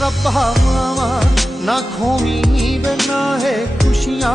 ਰੱਬਾ ਮਾਵਾ ਨਾ ਖੋਵੀਂ ਵੇ ਹੈ ਖੁਸ਼ੀਆਂ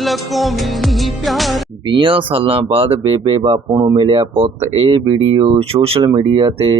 ਲਕੋਵੀਂ ਪਿਆਰ। 20 ਸਾਲਾਂ ਬਾਅਦ ਬੇਬੇ ਬਾਪੂ ਨੂੰ ਮਿਲਿਆ ਪੁੱਤ। ਇਹ ਵੀਡੀਓ ਸੋਸ਼ਲ ਮੀਡੀਆ ਤੇ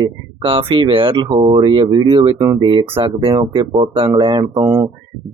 ਕਾਫੀ ਵਾਇਰਲ ਹੋ ਰਹੀ ਹੈ। ਵੀਡੀਓ ਵਿੱਚ ਤੁਸੀਂ ਦੇਖ ਸਕਦੇ ਹੋ ਕਿ ਪੁੱਤ ਇੰਗਲੈਂਡ ਤੋਂ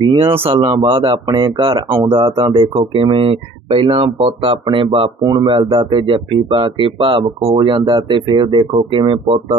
20 ਸਾਲਾਂ ਬਾਅਦ ਆਪਣੇ ਘਰ ਆਉਂਦਾ ਤਾਂ ਦੇਖੋ ਕਿਵੇਂ ਪਹਿਲਾਂ ਪੁੱਤ ਆਪਣੇ ਬਾਪੂ ਨੂੰ ਮਿਲਦਾ ਤੇ ਜੱਫੀ ਪਾ ਕੇ ਭਾਵਕ ਹੋ ਜਾਂਦਾ ਤੇ ਫਿਰ ਦੇਖੋ ਕਿਵੇਂ ਪੁੱਤ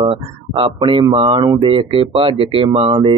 ਆਪਣੀ ਮਾਂ ਨੂੰ ਦੇਖ ਕੇ ਭੱਜ ਕੇ ਮਾਂ ਦੇ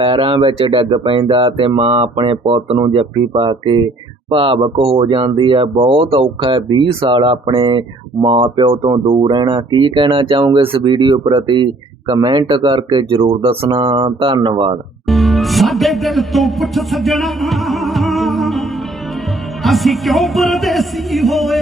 ਪੈਰਾਂ ਵਿੱਚ ਡੱਗ ਪੈਂਦਾ ਤੇ ਮਾਂ ਆਪਣੇ ਪੁੱਤ ਨੂੰ ਜੱਫੀ ਪਾ ਕੇ ਭਾਵਕ ਹੋ ਜਾਂਦੀ ਹੈ ਬਹੁਤ ਔਖਾ ਹੈ 20 ਸਾਲ ਆਪਣੇ ਮਾਪਿਓ ਤੋਂ ਦੂਰ ਰਹਿਣਾ। ਕੀ ਕਹਿਣਾ ਚਾਹੋਗੇ ਇਸ ਵੀਡੀਓ ਪ੍ਰਤੀ? ਕਮੈਂਟ ਕਰਕੇ ਜਰੂਰ ਦੱਸਣਾ। ਧੰਨਵਾਦ। ਸਾਡੇ ਦਿਲ ਤੋਂ ਪੁੱਛ ਸੱਜਣਾ, ਅਸੀਂ ਕਿਉਂ ਪਰਦੇਸੀ ਹੋਏ?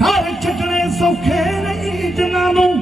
ਘਰ ਛੱਡਣੇ ਸੌਖੇ ਨਹੀਂ, ਜਿਨ੍ਹਾਂ ਨੂੰ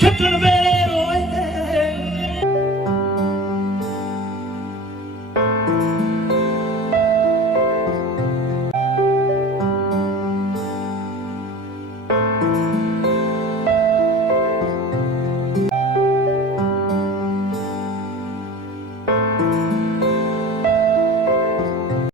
ਛੱਡਣ ਵੇਲੇ